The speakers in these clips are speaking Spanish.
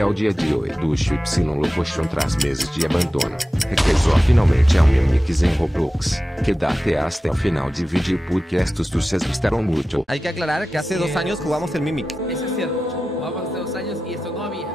É o dia de hoje do Y Locochon tras meses de abandono. Requesou finalmente ao Mimix em Roblox, que dá até hasta o final de vídeo porque estos sucesos estarão mucho. Hay que aclarar que hace dos años jugamos el Mimic. Eso es cierto. Jugamos hace dos años y esto no había.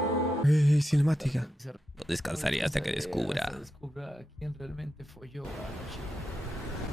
Eh, cinemática. No descansaría hasta que descubra. Descubra quién realmente yo.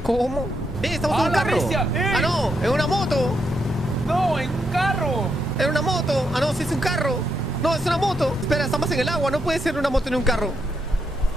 ¿Cómo? ¡Eh, estamos en ¡Ah, un carro! bestia! ¡Eh! ¡Ah, no! ¡Es una moto! ¡No, en un carro! ¡Es una moto! ¡Ah, no! ¡Sí es un carro! ¡No, es una moto! Espera, estamos en el agua. No puede ser una moto en un carro.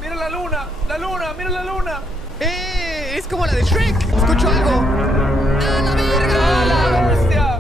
¡Mira la luna! ¡La luna! ¡Mira la luna! ¡Eh! Es como la de Shrek. Escucho algo. ¡Ah, la ¡Ah, la verga! bestia!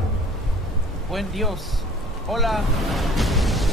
Buen Dios. Hola.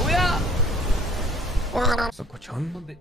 ¡Cuidado! Locochón. ¿Dónde?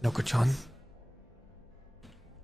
Locochón.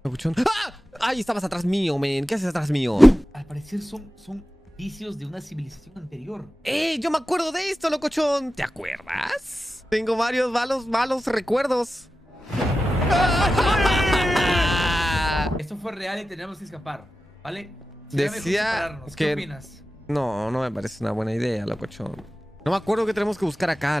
Locochón. ¡Ah! ¡Ay, estabas atrás mío, men! ¿Qué haces atrás mío? Al parecer son, son vicios de una civilización anterior. ¡Eh! Yo me acuerdo de esto, locochón. ¿Te acuerdas? Tengo varios malos, malos recuerdos. Esto fue real y tenemos que escapar, ¿vale? Decía que- ¿Qué opinas? No, no me parece una buena idea, locochón. No me acuerdo que tenemos que buscar acá,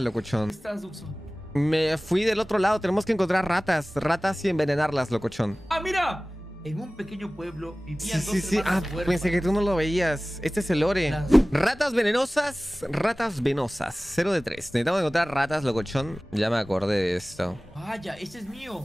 locochón. ¿Dónde estás, Duxo? Me fui del otro lado. Tenemos que encontrar ratas. Ratas y envenenarlas, locochón. ¡Ah, mira! En un pequeño pueblo Sí, vivían sí, dos sí. Ah, hermanas pensé que tú no lo veías. Este es el lore. Las- Ratas venenosas, ratas venosas. 0 de 3. Necesitamos encontrar ratas, locochón. Ya me acordé de esto. Vaya, ese es mío.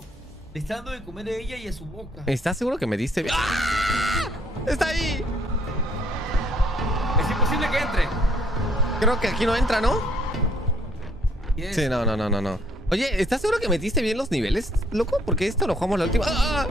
Le está dando de comer a ella y a su boca. ¿Estás seguro que me diste bien? ¡Ah! ¡Está ahí! Es imposible que entre. Creo que aquí no entra, ¿no? Yes. Sí, no, no, no, no, no. Oye, ¿estás seguro que metiste bien los niveles, loco? Porque esto lo jugamos la última. ¡Ah!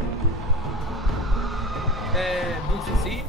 Eh, Duxo, sí.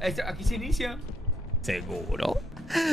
Este- Aquí se inicia. ¿Seguro?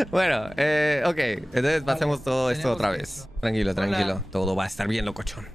Bueno, eh, ok. Entonces pasemos todo esto otra vez. esto. Tranquilo, Hola. tranquilo. Todo va a estar bien, locochón.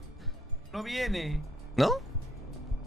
No viene. ¿No?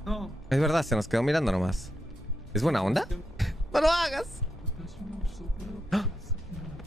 No. Es verdad, se nos quedó mirando nomás. ¿Es buena onda? ¡No lo hagas!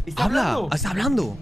Está ¡Habla! hablando. ¡Está hablando!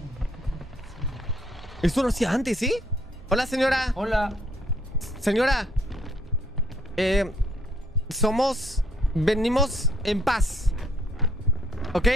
Esto lo hacía antes, ¿sí? Hola, señora. Hola. Señora. Eh, somos... Venimos en paz. ¿Ok?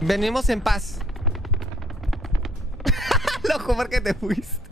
Venimos en paz. Loco, ¿por qué te fuiste?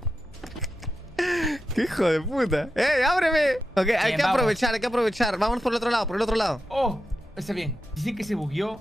¡Qué hijo de puta! ¡Eh, ábreme! Ok, hay que vamos. aprovechar, hay que aprovechar. Vámonos por el otro lado, por el otro lado. Oh, está bien. Dicen que se bugueó.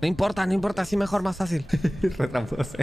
No importa, no importa, así mejor, más fácil. Retramposo.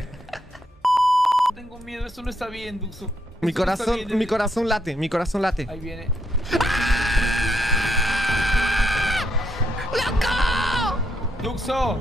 Tengo miedo. Esto no está bien, Duxo. Mi no corazón, bien. mi corazón late, mi corazón late. Ahí viene. ¡Loco! Duxo,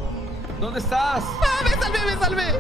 ¿dónde estás? ¡Ah, me salvé, me salvé!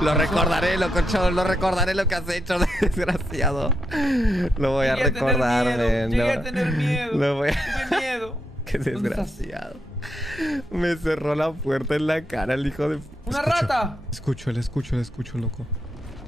Lo recordaré, locochón, lo recordaré lo que has hecho, desgraciado. Lo voy a Llegué tener recordar, miedo, men, Llegué no. a tener miedo. Lo voy a... Tuve miedo. Qué desgraciado. Me cerró la puerta en la cara el hijo de... ¡Una rata! Escucho, le escucho, le escucho, loco.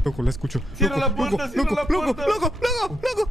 Loco, le escucho. Cierra loco, la puerta, loco, cierra loco, la loco, puerta. loco, loco, loco.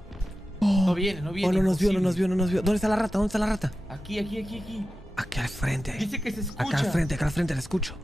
No viene, no Oh, viene. no nos vio, no nos vio, no nos vio. ¿Dónde está la rata? ¿Dónde está la rata? Aquí, aquí, aquí, aquí. Aquí al frente. Dice que se escucha. Acá al frente, acá al frente, la escucho.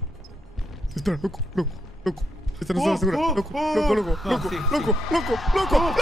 Espera, loco, loco, loco. Esta no Oh, está segura. oh, Loco, oh. loco, loco, No, loco, sí, loco, sí. loco, loco, loco. Loco.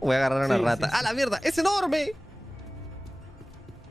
Voy a agarrar una Sí, rata. sí, sí. ¡Ah, la mierda! ¡Es enorme!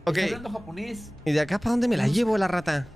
Ok. ¿Estás hablando japonés? ¿Y de acá para dónde me la llevo la rata?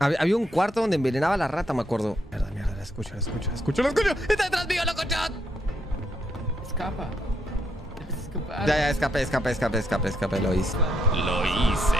Había, había un cuarto donde envenenaba la rata, me acuerdo. Mierda, mierda, la escucho, la escucho, la escucho, la escucho. ¡Está detrás mío, locochón! Escapa. Debes escapar. Ya, ya, escapé, escapé, escapé, escapé, escapé, lo hice. Lo hice.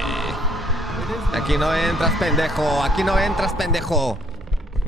Aquí no entras, pendejo. Aquí no entras, pendejo.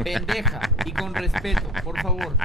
pendeja. Y con respeto, por favor.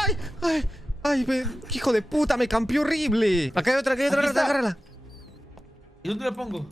¡Ay! ¡Ay! ¡Ay! ve- qué ¡Hijo de puta! ¡Me cambió horrible! Acá hay otra, acá hay otra Aquí rata, está. agárrala. ¿Y dónde la pongo?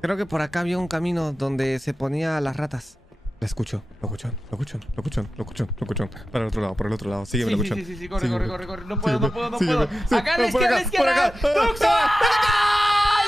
Creo que por acá había un camino donde se ponía las ratas. La escucho, lo escucho, lo escucho, lo escucho, lo escucho, lo escucho. Para el otro lado, por el otro lado. Sígueme, Sí, lo sí, escucho. sí, sí, sí, corre, corre, corre, corre. No puedo, Sígueme, no puedo, no sígueme. puedo. Sí, Acá a la no, por izquierda, a la acá, por izquierda. acá. ¡Duxo!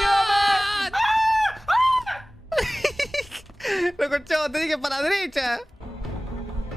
¡Ayúdame! Locochón, te dije para la derecha.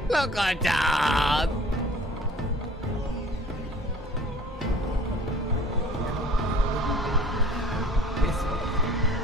Locochón.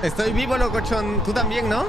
Estoy vivo, locochón. Tú también, ¿no?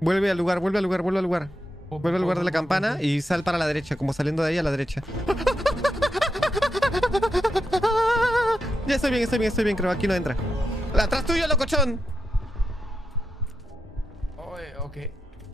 Vuelve al lugar, vuelve al lugar, vuelve al lugar. Vuelve al lugar de la campana y sal para la derecha, como saliendo de ahí a la derecha. ya estoy bien, estoy bien, estoy bien, creo. Aquí no entra. Atrás tuyo, locochón. Oye, ok.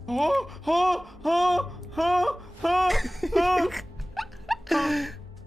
Oh, oh, oh, oh, oh, oh.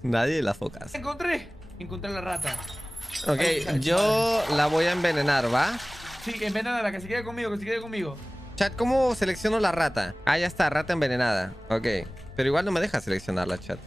Nadie las focas. Encontré. Encontré la rata. Ok, yo la voy a envenenar, ¿va? Sí, envenenala, que se quede conmigo, que se quede conmigo. Chat, ¿cómo selecciono la rata? Ah, ya está, rata envenenada. Ok. Pero igual no me deja seleccionarla, chat.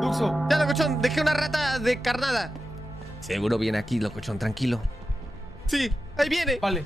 Luxo. Ya, locochón, dejé una rata de carnada. Seguro viene aquí, locochón, tranquilo. Sí, ahí viene. Vale.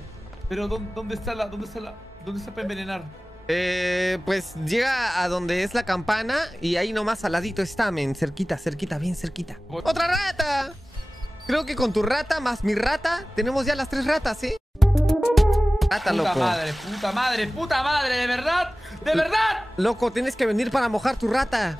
Pero ¿dónde, dónde está la, dónde está la, dónde está para envenenar? Eh, pues llega a donde es la campana y ahí nomás al ladito está, men. Cerquita, cerquita, bien cerquita. ¡Otra rata! Creo que con tu rata más mi rata tenemos ya las tres ratas, ¿eh? Puta loco. madre, puta madre, puta madre, de verdad, de verdad. Loco, tienes que venir para mojar tu rata.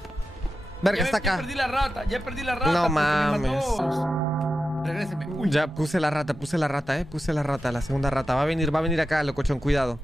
Verga, ya, está ya acá. perdí la rata, ya perdí la rata. No mames. mató. Regréseme. Uy, Ya puse la rata, puse la rata, eh. Puse la rata, la segunda rata. Va a venir, va a venir acá, locochón, cuidado.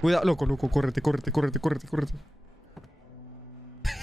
Cuidado, loco, loco, córrete, córrete, córrete, córrete, córrete.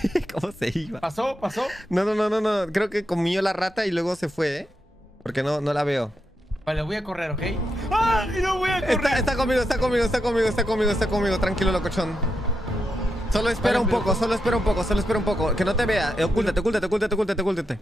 ¿Cómo se iba? pasó, pasó. No, no, no, no, no. Creo que comió la rata y luego se fue, ¿eh? Porque no, no la veo. Vale, voy a correr, ¿ok? ¡Ay, no voy a correr! Está, está conmigo, está conmigo, está conmigo, está conmigo, está conmigo. Tranquilo, locochón. Solo espera Vale, un pero- poco, solo espera un poco, solo espera un poco. Que no te vea. Eh, Ocúltate, ocúltate, ocúltate, ocúltate, ocúltate.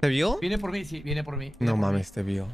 ¿Te vio? Viene por mí, sí, viene por mí. viene No por mí. mames, te vio.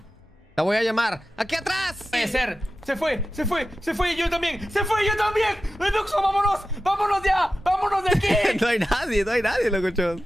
La voy a llamar. ¡Aquí atrás! Puede ser. Se fue, se fue, se fue yo también. Se fue yo también. Luxo, vámonos. Vámonos ya. Vámonos de aquí. no hay nadie, no hay nadie, locochón.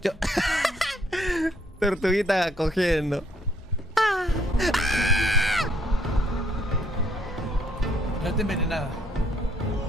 Yo... Tortuguita cogiendo. No te envenenada.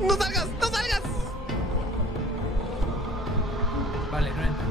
¡No salgas! ¡No salgas! Vale, no entra.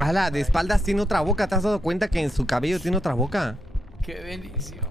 Ala, de espaldas tiene otra boca. ¿Te has dado cuenta que en su cabello tiene otra boca? Qué bendición.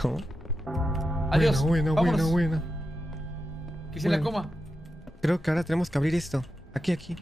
¿Cómo? Adiós. Buena, buena, Vámonos. buena, buena. Que se la coma. Creo que ahora tenemos que abrir esto. Aquí, aquí.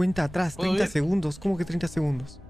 Cuenta atrás, ¿Puedo 30 ir? segundos. ¿Cómo que 30 segundos?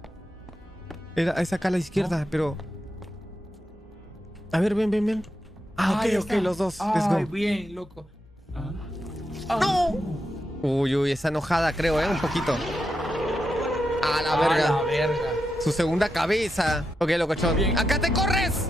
Era, es acá a la izquierda, pero... A ver, ven, ven, ven. Ah, ok, ok, los dos. Let's Ay, go. bien, loco. Ah. Ah. ¡No! Uy, uy, está enojada, creo, ¿eh? Un poquito. A la A verga. la verga. Su segunda cabeza. Ok, locochón. Bien. ¡Acá te corres!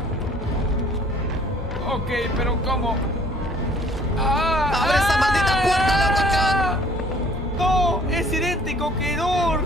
Ok, pero ¿cómo? ¡Ah! ¡Abre esa maldita puerta, locochón! ¡No! ¡Es idéntico que Doors!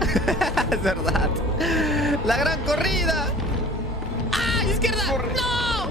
es verdad. La gran corrida. ¡Ay, izquierda! Corre. ¡No!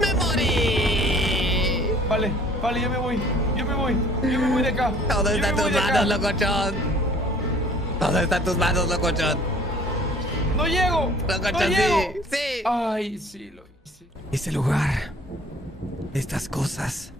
¡Me morí! Vale, vale, yo me voy. Yo me voy. Yo me voy de acá. ¿Dónde Yo están me voy tus manos, locochón? ¿Dónde están tus manos, locochón? ¡No llego! Locochón, ¡No llego! sí, sí. Ay, sí, lo hice. Ese lugar, estas cosas,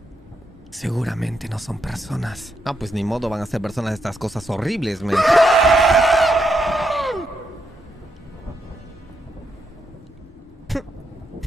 seguramente no son personas. Ah, pues ni modo van a ser personas estas cosas horribles, men.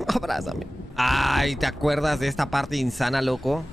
Abrázame. Ay, ¿te acuerdas de esta parte insana, loco?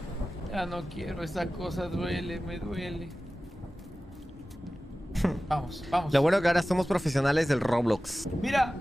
Ya no quiero, esa cosa duele, me duele. Vamos, vamos. Lo bueno que ahora somos profesionales del Roblox. Mira,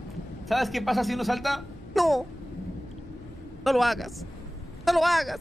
¿sabes qué pasa si uno salta? No. No lo hagas. No lo hagas.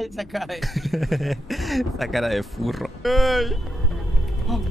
Esa cara de... Esa cara de furro. ¡Ay!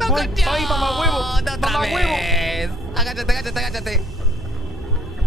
¡Ay, ay, mamá huevo! ¡No, ¡Mamá huevo! Agáchate, agáchate, agáchate.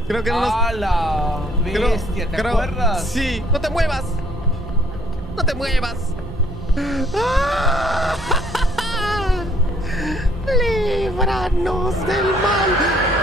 Creo que no nos... ¡A la creo- bestia! ¿Te creo- acuerdas? Sí. No te muevas. No te muevas. ¡Ah! Líbranos del mal.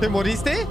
¿Te moriste?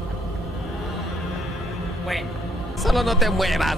Bueno. Solo no te muevas.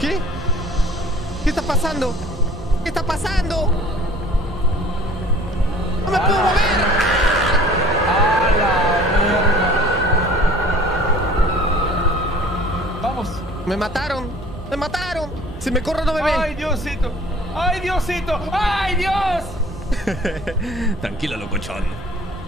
¿Qué? ¿Qué está pasando? ¿Qué está pasando? ¡No me puedo mover! ¡A la! Vamos. ¡Me mataron! ¡Me mataron! Si me corro no me ¡Ay, ve. Diosito! ¡Ay, Diosito! ¡Ay, Dios! Tranquilo, locochón.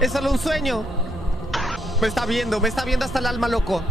Es solo un sueño. Me está viendo, me está viendo hasta el alma, loco.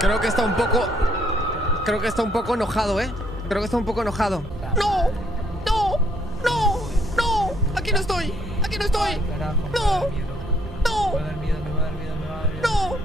Creo que está un poco... Creo que está un poco enojado, ¿eh? Creo que está un poco enojado. ¡No! ¡No! ¡No! ¡No! ¡Aquí no estoy! ¡Aquí no estoy! ¡No! miedo. ¡No!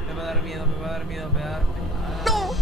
Me va a dar miedo, me va a dar miedo, me va a dar miedo. ¡No! ¡No!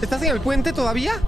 ¿Estás en el puente todavía?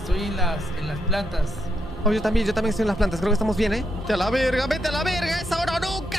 Estoy en las, en las plantas. Oh, yo también, yo también estoy en las plantas. Creo que estamos bien, ¿eh? ¡Vete a la verga! ¡Vete a la verga! ¡Es ahora o nunca!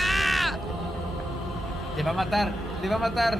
Te va a matar, te va a matar.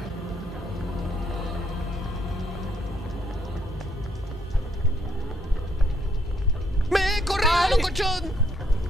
¡Me he corrido, ¡Ay! locochón!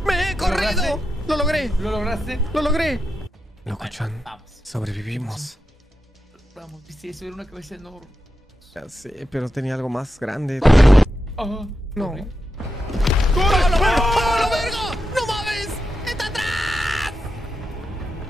¡Me he corrido! ¡Lo logré! ¿Lo lograste? ¡Lo logré! Locochón, Vamos, sobrevivimos. vamos. Viste, eso era una cabeza enorme. Ya sé, pero tenía algo más grande. Oh, No. corre. ¡Oh, la verga! ¡No mames! ¡Está atrás!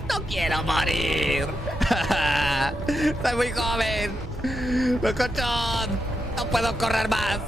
¡No quiero morir! ¡Soy muy joven! ¡Locochón! ¡No puedo correr más!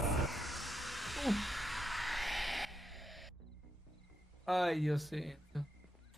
Ay, Dios mío.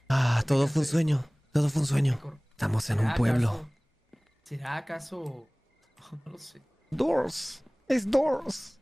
Ah, todo fue un sueño. Todo fue un sueño. Estamos en un ¿Será pueblo. acaso- ¿Será acaso? No lo sé. Doors. Es Doors.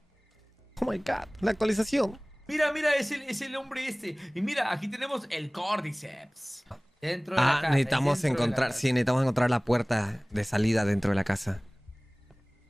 Oh my god. La actualización. Mira, mira, es el, es el hombre este. Y mira, aquí tenemos el Cordyceps. Dentro de la Ah, casa, necesitamos dentro la encontrar. casa. Sí, necesitamos encontrar la puerta de salida dentro de la casa.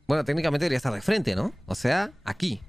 Bueno, técnicamente debería estar de frente, ¿no? O sea, aquí.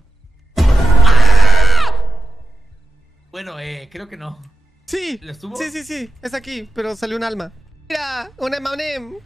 Bueno, eh, creo que no. Sí. ¿Lo estuvo? Sí, sí, sí. Es aquí, pero salió un alma. Mira, un M&M.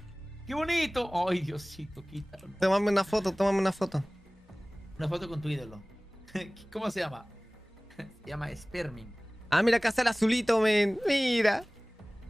¡Qué bonito! ¡Ay, Diosito, quítalo! Tómame una foto, tómame una foto. Una foto con tu ídolo. ¿Cómo se llama? Se llama Sperming. Ah, mira, acá está el azulito, men. Mira.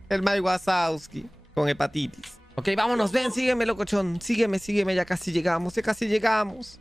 El Mike Wazowski con hepatitis. Ok, vámonos, ven, sígueme, locochón. Sígueme, sígueme, ya casi llegamos, ya casi llegamos.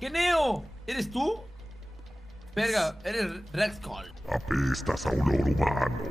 ¿Qué Neo? ¿Eres tú? Verga, eres Rexcall. Apestas a olor humano.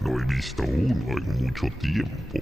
No he visto uno en mucho tiempo.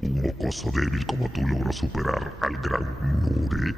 Un mocoso débil como tú logró superar al gran Nure.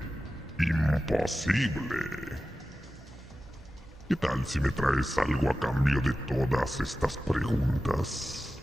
Imposible. ¿Qué tal si me traes algo a cambio de todas estas preguntas?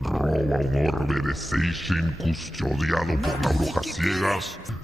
Roba un orbe de Seishin custodiado por la bruja ciega.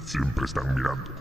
Siempre están mirando.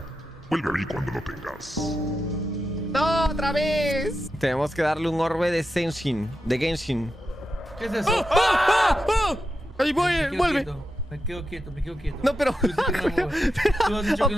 Vuelve a mí cuando lo tengas. ¡No, otra vez! Tenemos que darle un orbe de Senshin, de Genshin. ¿Qué es eso? ¡Ah! ¡Ah! Ahí voy, Me vuelve. quieto, Me quedo quieto, me quedo quieto. No, pero. Muevas. ¡Locochón,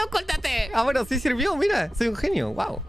ocúltate! Ah, bueno, sí sirvió, mira. Soy un genio, wow.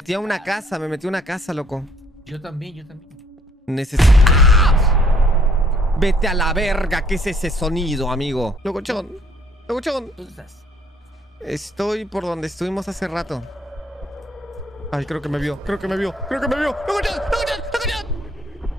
Metí una casa, me metí una casa, loco. Yo también, yo también. Necesito. Vete a la verga, ¿qué es ese sonido, amigo? Locochón, locochón. ¿Dónde estás? Estoy por donde estuvimos hace rato. Ay, creo que me vio, creo que me vio, creo que me vio. ¡Locochón, locochón, locochón!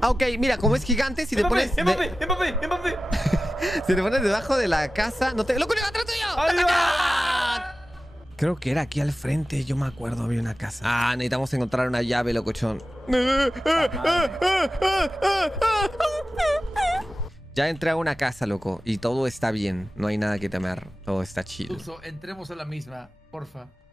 Ah, ok, mira, como es gigante, si te pones. de- si te pones debajo de la casa, no te. ¡Locochón, atrás tuyo! Creo que era aquí al frente, yo me acuerdo, había una casa. Ah, necesitamos encontrar una llave, locochón. Ya entré a una casa, loco, y todo está bien. No hay nada que temer. Todo está chido. Uso, entremos a la misma, porfa.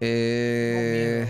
Eh...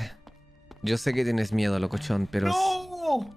Yo sé que tienes miedo, locochón, pero ¡No!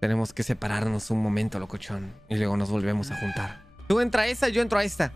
tenemos que separarnos un momento, locochón. Y luego nos volvemos a juntar. Tú entra a esa, yo entro a esta.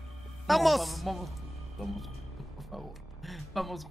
No, ¡Vamos! vamos, vamos, por favor. Vamos.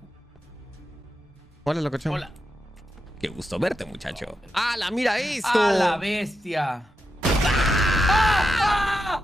Hola, locochón. Hola. Qué gusto verte, muchacho. ¡Hala, mira esto! ¡A la bestia! ¡Ah! ¡Ah!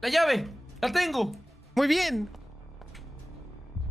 ¡La llave! ¡La tengo! Muy bien.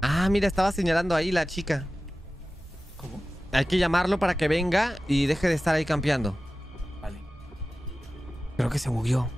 Ah, mira, estaba señalando ahí la chica. ¿Cómo? Hay que llamarlo para que venga y deje de estar ahí campeando. Vale. Creo que se bugueó.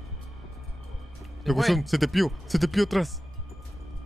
Se fue. se te pió, se te pió atrás.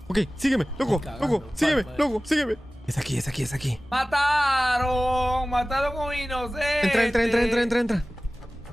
Ok, sígueme, loco, cagando. loco, sígueme, Vale, vale. loco, sígueme. Es aquí, es aquí, es aquí. ¡Mataron! ¡Mataron a un inocente! Entra, entra, entra, entra, entra, entra.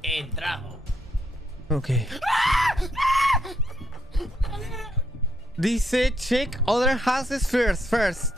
Entramos. Ok. Dice check other houses first, first.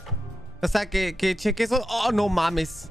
O sea, que, que cheque eso. Oh, no mames.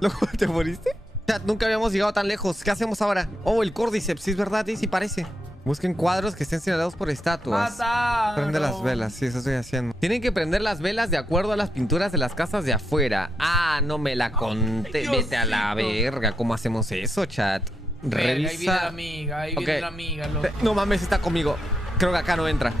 Loco, ¿te moriste? Chat, nunca habíamos llegado tan lejos. ¿Qué hacemos ahora? Oh, el Cordyceps, sí es verdad, sí, sí parece. Busquen cuadros que estén señalados por estatuas. Mataron. Prende las velas, sí, eso estoy haciendo. Tienen que prender las velas de acuerdo a las pinturas de las casas de afuera. Ah, no me la conté. Vete a la verga. ¿Cómo hacemos eso, chat? Verga, Ahí viene la Revisa. amiga, ahí viene la amiga, loco. No mames, está conmigo. Creo que acá no entra.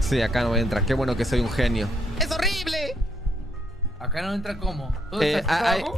Sí, acá no entra. Qué bueno que soy un genio. ¡Es horrible! Acá no entra como. ¿Dónde Eh,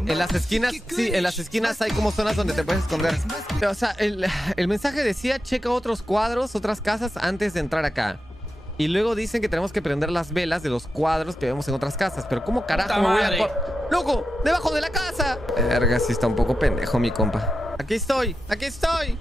en las esquinas, sí, en las esquinas hay como zonas donde te puedes esconder. O sea, el, el mensaje decía checa otros cuadros, otras casas antes de entrar acá. Y luego dicen que tenemos que prender las velas de los cuadros que vemos en otras casas. Pero ¿cómo carajo me voy a... ¡Loco! ¡Debajo de la casa! Verga, sí está un poco pendejo mi compa. Aquí estoy, aquí estoy.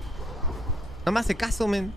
No me hace caso, men.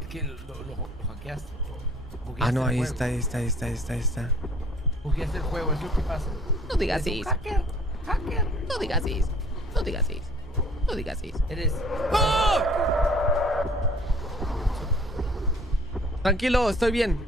Es que lo, lo, lo hackeaste. Ah, no, ahí está, ahí está, ahí está, ahí está, ahí está. Bugueaste el juego, eso es lo que pasa. No digas un hacker, hacker. no digas eso, no digas eso, no digas eso. Eres. Tranquilo, estoy bien.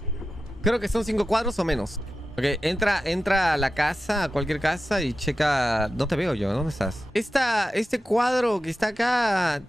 Creo que son cinco cuadros o menos. Ok, entra, entra a la casa, a cualquier casa y checa. No te veo yo, ¿dónde estás? Esta, este cuadro que está acá,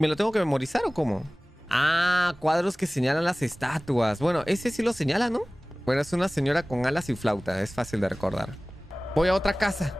¿me lo tengo que memorizar o cómo? Ah, cuadros que señalan las estatuas. Bueno, ese sí lo señala, ¿no? Bueno, es una señora con alas y flauta, es fácil de recordar. Voy a otra casa.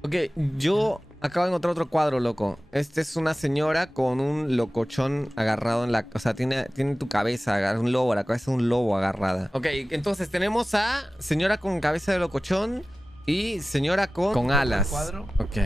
Ok, yo acabo de encontrar otro cuadro, loco. Este es una señora con un locochón agarrado en la... O sea, tiene, tiene tu cabeza, un lobo, la cabeza de un lobo agarrada. Ok, entonces tenemos a señora con cabeza de locochón y señora con, con alas. cuadro? Ok.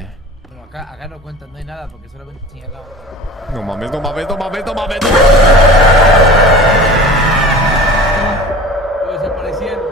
Bueno, acá, acá no cuentan, no hay nada porque solamente señalado. No mames, no mames, no mames, no mames. Lo desaparecieron.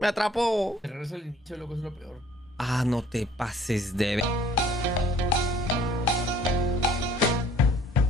Me atrapó. El regreso al inicio, loco, es lo peor. Ah, no te pases de...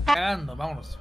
Cagando, vámonos.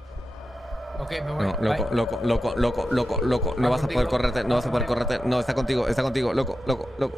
Ok, me voy. No, loco, loco, loco, loco, loco, loco. No ¿Va vas a poder correrte, no ¿Va vas a poder correrte. No, está contigo, está contigo, loco, loco, loco,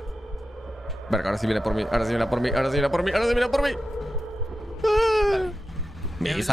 Verga, ahora sí viene por mí, ahora sí viene por mí, ahora sí viene por mí, ahora sí viene por mí. Ah. Me vete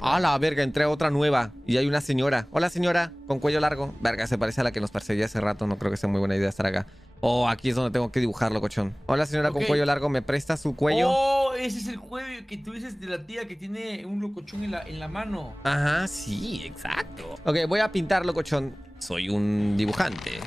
a la verga, entré a otra nueva. Y hay una señora. Hola, señora, con cuello largo. Verga, se parece a la que nos perseguía hace rato. No creo que sea muy buena idea estar acá. Oh, aquí es donde tengo que dibujarlo, cochón. Hola, señora con cuello largo. ¿Me presta su cuello? Oh, ese es el juego que tú dices de la tía que tiene un locochón en la, en la mano. Ajá, sí, exacto. Ok, voy a pintarlo, cochón. Soy un dibujante.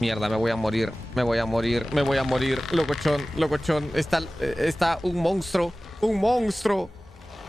Mierda, me voy a morir. Me voy a morir. Me voy a morir. Locochón, locochón. Está, eh, está un monstruo. Un monstruo.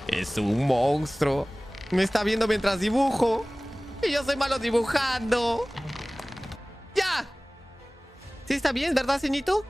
Es un monstruo. Me está viendo mientras dibujo. Y yo soy malo dibujando. ¡Ya! Sí, está bien, ¿verdad, ceñito?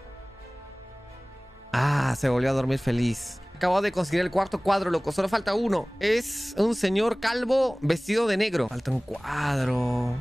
Ah, se volvió a dormir feliz. Acabo de conseguir el cuarto cuadro, loco. Solo falta uno. Es un señor calvo vestido de negro. Falta un cuadro.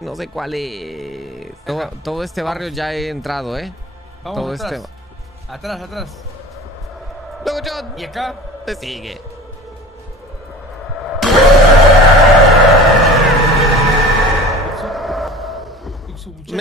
No sé cuál es. Todo, este barrio ya he entrado, ¿eh? Vamos Todo atrás. este- Atrás, atrás. Loco, John. Y acá. Te sigue.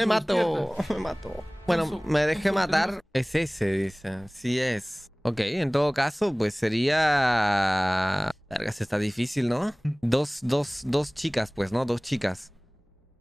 Me mató. Me mató. Bueno, me dejé matar. Es ese, dice. Sí es. Ok, en todo caso, pues sería... Vergas, está difícil, ¿no? Dos, dos, dos chicas, pues, ¿no? Dos chicas.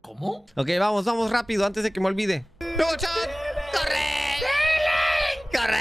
¿Cómo? Ok, vamos, vamos rápido antes de que me olvide. ¡Lucha! ¡Corre! ¡Corre!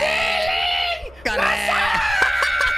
¡Corre!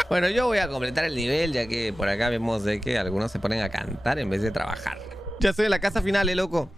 Bueno, yo voy a completar el nivel ya que por acá vemos de que algunos se ponen a cantar en vez de trabajar. Ya estoy en la casa final, eh, loco.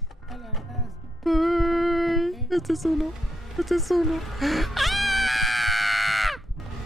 Ay, este es uno. Este es uno.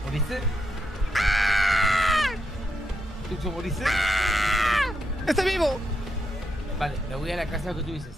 ¿Moriste? ¿moriste? ¡Está vivo! Vale, me voy a la casa que tú dices.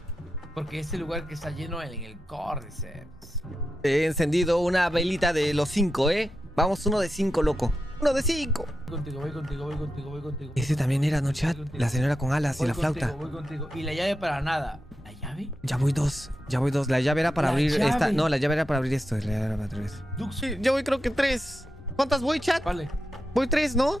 Porque es el lugar que está lleno en el Cordyceps. He encendido una velita de los cinco, ¿eh? Vamos, uno de cinco, loco. Uno de cinco. Voy contigo, voy contigo, voy contigo, voy contigo. Ese también era, ¿no, chat? La señora con alas y la flauta. contigo, voy contigo. Y la llave para nada. ¿La llave? Ya voy dos, ya voy dos. La llave era para La abrir esta. No, la llave era para abrir esto. La llave era para abrir esto. Tuxu. Sí, yo voy creo que tres. ¿Cuántas voy, chat? Vale. Voy tres, ¿no?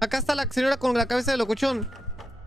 Acá está la señora con la cabeza de locochón.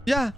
Ya.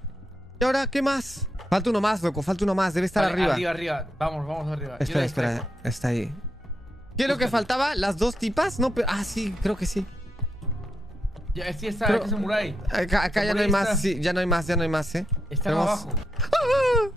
¿Y ahora qué más? Falta uno más, loco. Falta uno más. Debe estar Vale, arriba. Arriba, arriba. Vamos, vamos arriba. Espera, espera. Está ahí. ¿Qué es lo que faltaba? ¿Las dos tipas? No, pero... Ah, sí, creo que sí. Ya, sí está, Pero-. Acá, acá ya no hay más. Sí, ya no hay más, ya no hay más, ¿eh? Está Tenemos- abajo.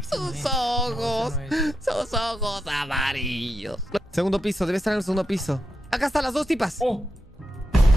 Sus ojos. Sus ojos amarillos. Segundo piso, debe estar en el segundo piso. Acá están las dos tipas. ¡Oh!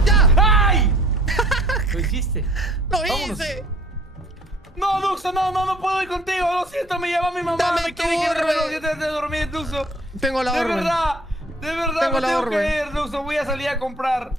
¡Ya! ¡Ay! Lo hiciste. ¡Lo Vámonos. hice! No, Duxo, no, no, no puedo ir contigo. Lo siento, me lleva mi mamá. Dame me quiere que te de dormir, Duxo. Tengo la De orden. verdad, de verdad, Tengo me la tengo orbe. que ir, Duxo. Voy a salir a comprar.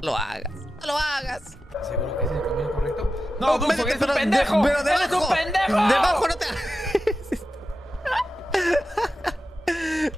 Lo hagas. No lo hagas. ¿Seguro que es el camino correcto? No, Duxo, métete, que eres un pero de- pendejo. pero ¡Eres debajo. un pendejo! Debajo no te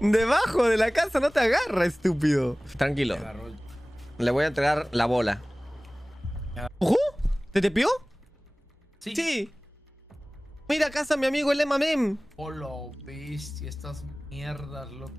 Debajo de la casa no te agarra, estúpido. Tranquilo. Le voy a entregar la bola. ¿Ojo? ¿Te tepió? Sí. Sí. Mira, casa mi amigo el Emamem. Hola, bestia, estas mierdas, loco.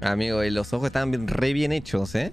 Amigo, y los ojos están bien- re bien hechos, ¿eh?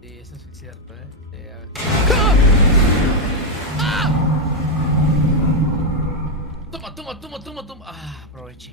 Sí, eso sí es cierto, ¿eh? Sí, a ver. Toma, toma, toma, toma, toma. Ah, aproveché.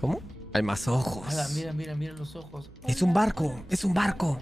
¿Cómo? Hay más ojos. Mira, mira, mira los ojos. Es un barco, es un barco.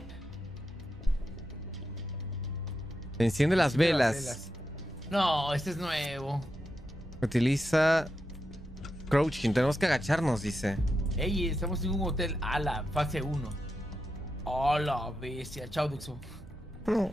Enciende las velas. No, este es nuevo. Utiliza crouching. Tenemos que agacharnos, dice. Ey, estamos en un hotel ala, fase 1. Hola, bestia. Chao, Duxo. No.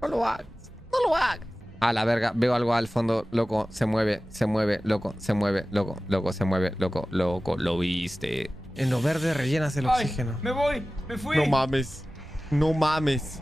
No lo hagas. No lo hagas. A la verga, veo algo al fondo, loco, se mueve, se mueve, loco, se mueve, loco, loco, se mueve, loco, loco, lo viste. En lo verde rellenas el Ay, oxígeno. me voy, me fui. No mames. No mames.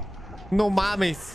No mames.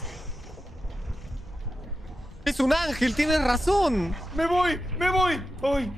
Es un ángel, tienes razón. Me voy, me voy. Ay.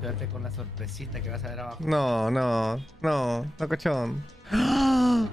Quédate con la sorpresita que vas a ver abajo. No, no, no, locochón.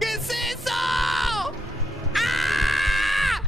¿Qué es eso? ¡Ah!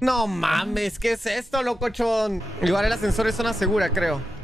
No mames, ¿qué es esto, locochón? Igual el ascensor es zona segura, creo.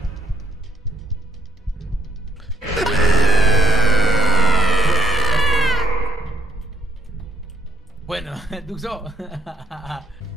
Duxo.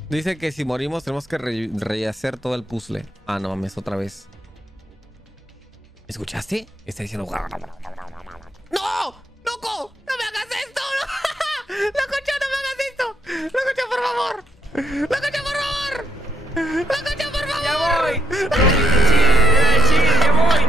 Dice que si morimos tenemos que re- rehacer todo el puzzle. Ah, no mames, otra vez. ¿Escuchaste? Está diciendo... ¡No! ¡Loco! ¡No me hagas esto! ¡No! ¡Lococho, no me hagas esto! ¡Lococho, por favor! ¡Lococho, por favor! ¡Lococho, por favor! ya voy. Ya voy.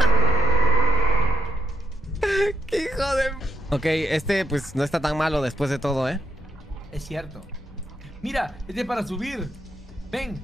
¡Qué hijo de... Ok, este pues no está tan malo después de todo, ¿eh? Es cierto. Mira, este es para subir. Ven.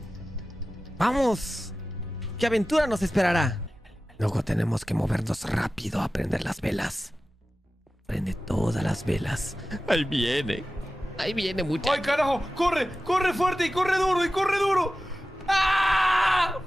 ¡Vamos! ¿Qué aventura nos esperará? Luego tenemos que movernos rápido a prender las velas. Prende todas las velas. Ahí viene. Ahí viene, muchacho. ¡Ay, carajo! ¡Corre! ¡Corre fuerte y corre duro y corre duro! ¡Ah!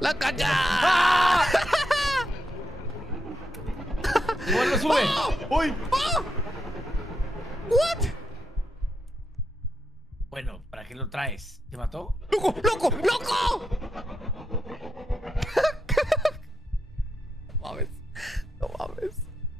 ¡La cacha! ¡Ah! Lo sube. ¡Uy! ¿What? Bueno, ¿para qué lo traes? ¿Te mató? ¡Loco! ¡Loco! ¡Loco! no mames. No mames.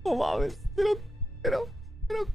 No mames. Pero, pero, pero.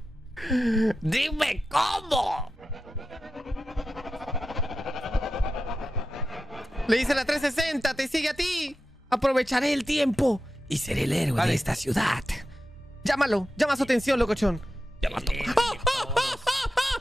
¡Dime cómo! Le hice la 360, te sigue a ti. Aprovecharé el tiempo y seré el héroe Vale. de esta ciudad. Llámalo, llama su atención, locochón. Llama a to- ¡Ah, ah, ah, ah, ah!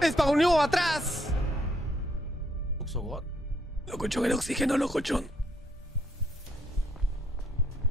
¡Espagonió atrás! ¿Oxogot? Locochón, el oxígeno, locochón.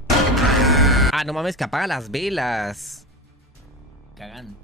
Ah, no mames, que apaga las velas. Cagan.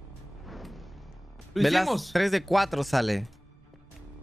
¡Lo Velas hicimos! 3 de 4 sale.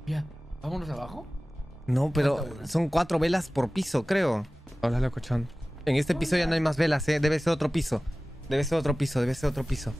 Ya, vámonos abajo. No, pero son cuatro velas por piso, creo. Hola, locochón. En este piso ya no hay más velas, ¿eh? Debe ser otro piso. Debe ser otro piso, debe ser otro piso.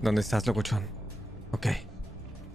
¿Dónde estás, locochón? Ok.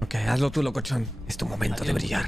Ok, hazlo tú, locochón. Es tu momento de brillar.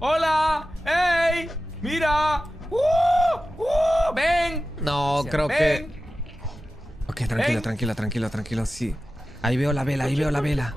¡Hola! ¡Ey! ¡Mira! ¡Uh! ¡Uh! ¡Ven! No, creo "Ven". que... Ok, tranquilo, Ven. tranquilo, tranquilo, tranquilo, sí. Ahí veo la vela, ahí veo la vela.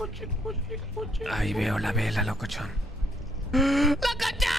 Ahí veo la vela, locochón. ¡Locochón!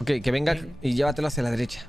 Ok, que venga y llévatelo hacia la derecha.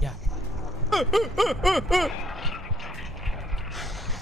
Ya.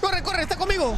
¡Corre, corre! ¡Está conmigo!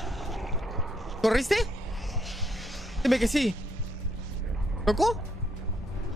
¿Corriste? Dime que sí. ¿Loco?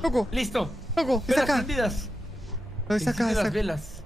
¿Loco? ¡Listo! ¿Loco? Velas Está acá. prendidas. No, está acá, está velas.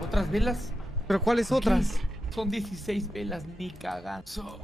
¿Otras velas? ¿Pero cuáles otras? Son 16 velas, ni cagando.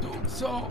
Duxo.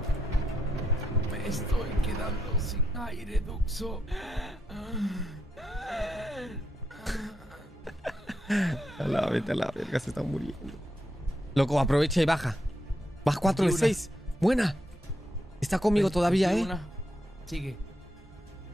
Me estoy quedando sin aire, Duxo. A la vete a la verga, se está muriendo. Loco, aprovecha y baja. Más 4 de una. 6. Buena. Está conmigo todavía, Perdí ¿eh? una. Sigue.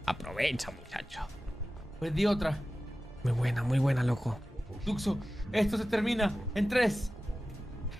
Aprovecha, muchacho. Perdí otra. Muy buena, muy buena, loco. Duxo, esto se termina en 3.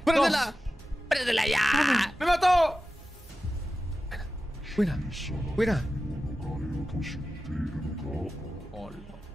¡Préndela! ¡Préndela ya! ¡Me mató! Fuera, fuera.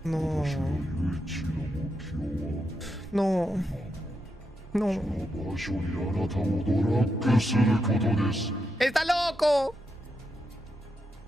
No. No. No. ¡Está loco!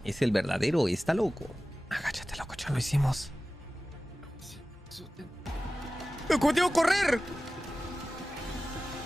Es el verdadero, está loco. Agáchate, loco, ya lo hicimos. ¿Cómo ¡Tengo correr!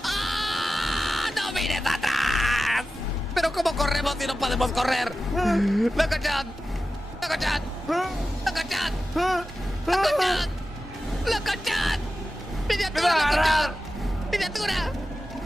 ¡Ah! ¡No mires a ¿Pero cómo corremos si no podemos correr? ¡Loco-chan! ¡Loco-chan! ¡Loco-chan! ¡Loco-chan! ¡Loco-chan! ¡Me ¡Miniatura! Loco-chan! ¡Miniatura!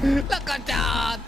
¡Loco-chan!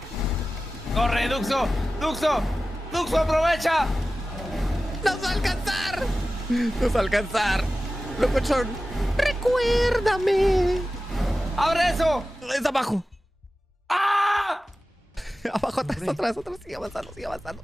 ¡Corre, Duxo! ¡Duxo! ¡Duxo, aprovecha! ¡Nos va a alcanzar! ¡Nos va a alcanzar! ¡Locochón! ¡Recuérdame! ¡Abre eso! ¡Es abajo! Abajo, atrás, atrás, atrás. Sigue avanzando, sigue avanzando.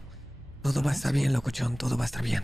Todo va a estar bien, locochón. Todo va a estar bien.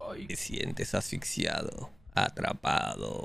Ay, Te sientes asfixiado, atrapado.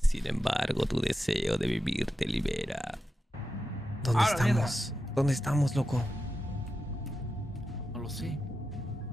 Sin embargo, tu deseo de vivir te libera. ¿Dónde Ah, estamos? ¿Dónde estamos, loco? no lo sé.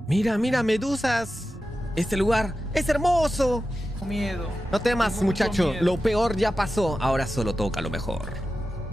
Mira, mira, medusas. Este lugar es hermoso. Miedo. No temas, muchacho. miedo. Lo peor ya pasó. Ahora solo toca lo mejor.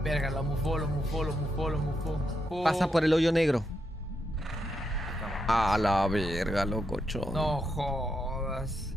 Verga, lo mufó, lo mufó, lo mufó, lo mufó. mufó. Pasa por el hoyo negro. A la verga, locochón. No jodas.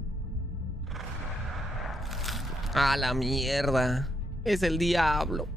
A la mierda. Es el diablo.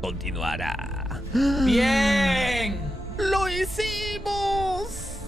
Continuará. ¡Bien! ¡Lo hicimos!